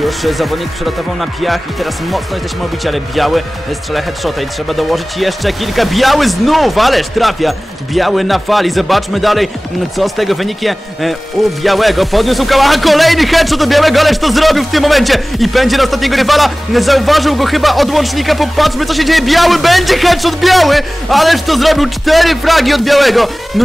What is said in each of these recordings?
Już zawodnik przelotował na piach i teraz mocno jesteśmy obici, ale biały strzela headshota i trzeba dołożyć jeszcze kilka. Biały znów, ależ trafia. Biały na fali. Zobaczmy dalej, m, co z tego wyniknie e, u białego. Podniósł kałacha, kolejny headshot do białego, ależ to zrobił w tym momencie i będzie na ostatniego rywala. Zauważył go chyba od łącznika. Popatrzmy, co się dzieje. Biały będzie headshot biały, ależ to zrobił. Cztery fragi od białego. No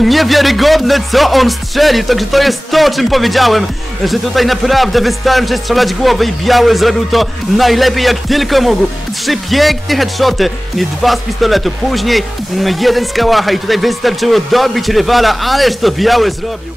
niewiarygodne, co on strzelił. Także to jest to, o czym powiedziałem, że tutaj naprawdę wystarczy strzelać głowy i biały zrobił to najlepiej jak tylko mógł. Trzy piękne headshoty, dwa z pistoletu, później mm, jeden z kałacha i tutaj wystarczyło dobić rywala, ależ to biały zrobił.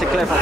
Cię klepać.